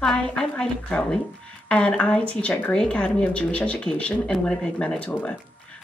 Hi, I'm Heidi Crowley, and I teach at Grey Academy of Jewish Education in Winnipeg, Manitoba.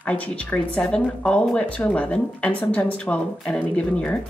I teach grade 7 all the way up to 11 and sometimes 12 at any given year.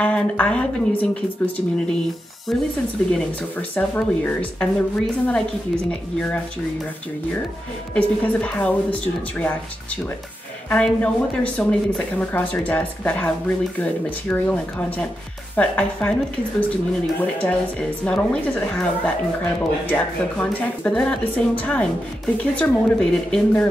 And I have been using Kids Boost Immunity really since the beginning, so for several years. And the reason that I keep using it year after year after year is because of how the students react to it. And I know there's so many things that come across our desk that have really good material and content, but I find with Kids Boost Immunity, what it does is not only does it have that incredible depth of content, but then at the same time, the kids are motivated in their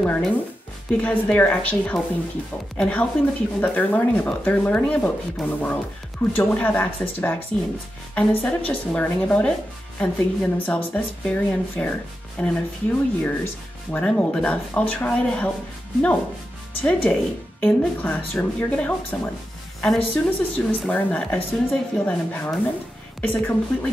learning because they are actually helping people and helping the people that they're learning about. They're learning about people in the world who don't have access to vaccines. And instead of just learning about it and thinking to themselves, that's very unfair. And in a few years, when I'm old enough, I'll try to help. No, today in the classroom, you're gonna help someone. And as soon as the students learn that, as soon as they feel that empowerment, it's a completely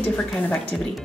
different kind of activity.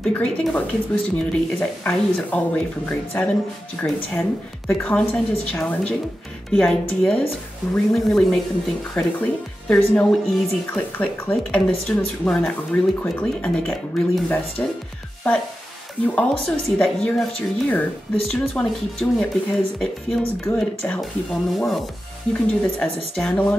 The great thing about Kids Boost Immunity is that I use it all the way from grade 7 to grade 10. The content is challenging. The ideas really, really make them think critically. There's no easy click, click, click, and the students learn that really quickly and they get really invested. But you also see that year after year, the students want to keep doing it because it feels good to help people in the world. You can do this as a standalone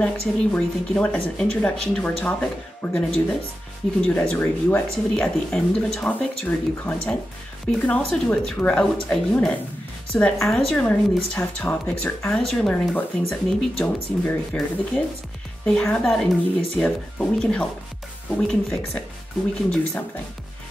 activity where you think, you know what, as an introduction to our topic, we're going to do this. You can do it as a review activity at the end of a topic to review content, but you can also do it throughout a unit so that as you're learning these tough topics or as you're learning about things that maybe don't seem very fair to the kids, they have that immediacy of, but we can help, but we can fix it, but we can do something.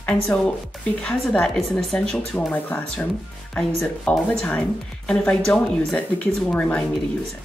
And so because of that, it's an essential tool in my classroom. I use it all the time. And if I don't use it, the kids will remind me to use it.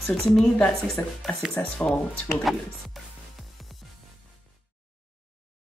So to me, that's a successful tool to use.